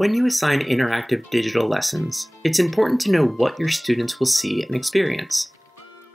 When you assign interactive digital lessons, it's important to know what your students will see and experience.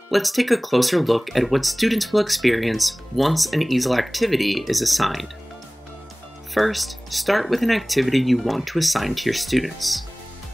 Let's take a closer look at what students will experience once an easel activity is assigned. First, start with an activity you want to assign to your students.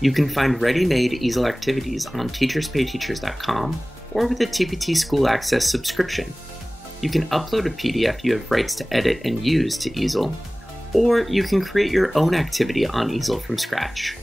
You can find ready-made easel activities on teacherspayteachers.com or with a TPT School Access subscription. You can upload a PDF you have rights to edit and use to easel, or you can create your own activity on easel from scratch.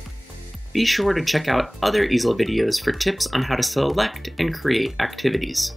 Be sure to check out other easel videos for tips on how to select and create activities.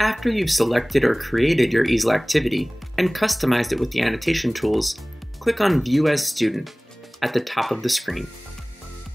After you've selected or created your easel activity and customized it with the annotation tools, click on View as Student at the top of the screen.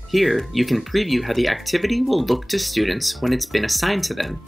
Here, you can preview how the activity will look to students when it's been assigned to them,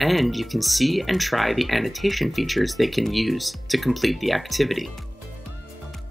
and you can see and try the annotation features they can use to complete the activity.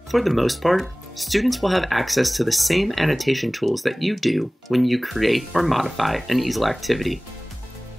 For the most part, students will have access to the same annotation tools that you do when you create or modify an easel activity.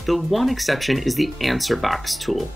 The one exception is the answer box tool.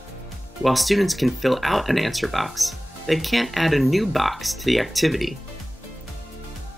While students can fill out an answer box, they can't add a new box to the activity.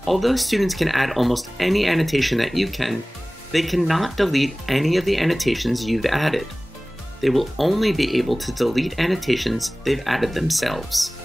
Although students can add almost any annotation that you can, they cannot delete any of the annotations you've added. They will only be able to delete annotations they've added themselves.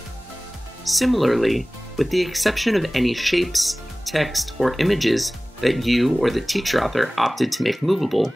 Similarly, with the exception of any shapes, text, or images that you or the teacher author opted to make movable,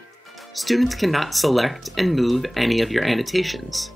students cannot select and move any of your annotations.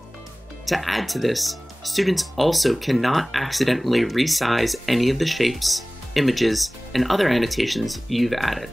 To add to this, students also cannot accidentally resize any of the shapes, images, and other annotations you've added.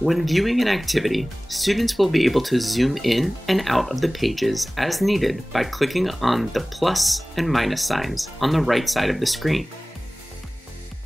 When viewing an activity, students will be able to zoom in and out of the pages as needed by clicking on the plus and minus signs on the right side of the screen.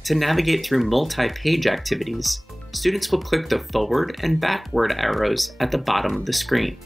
To navigate through multi-page activities, students will click the forward and backward arrows at the bottom of the screen.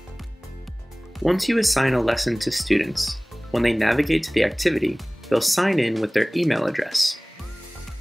Once you assign a lesson to students, when they navigate to the activity, they'll sign in with their email address.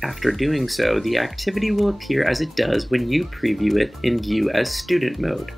After doing so, the activity will appear as it does when you preview it in View as Student mode.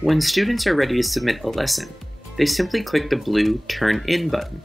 When students are ready to submit a lesson, they simply click the blue Turn In button.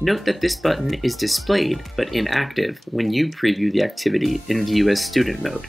Note that this button is displayed but inactive when you preview the activity in View as Student mode.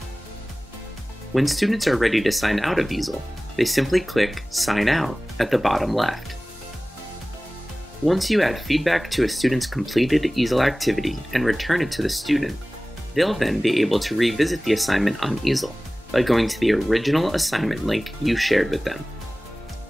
When students are ready to sign out of easel, they simply click Sign Out at the bottom left. Once you add feedback to a student's completed easel activity and return it to the student, they'll then be able to revisit the assignment on easel by going to the original assignment link you shared with them.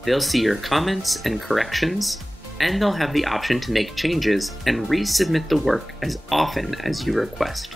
They'll see your comments and corrections, and they'll have the option to make changes and resubmit the work as often as you request.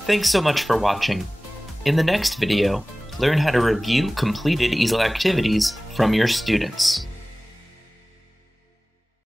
Thanks so much for watching. In the next video, learn how to review completed easel activities from your students.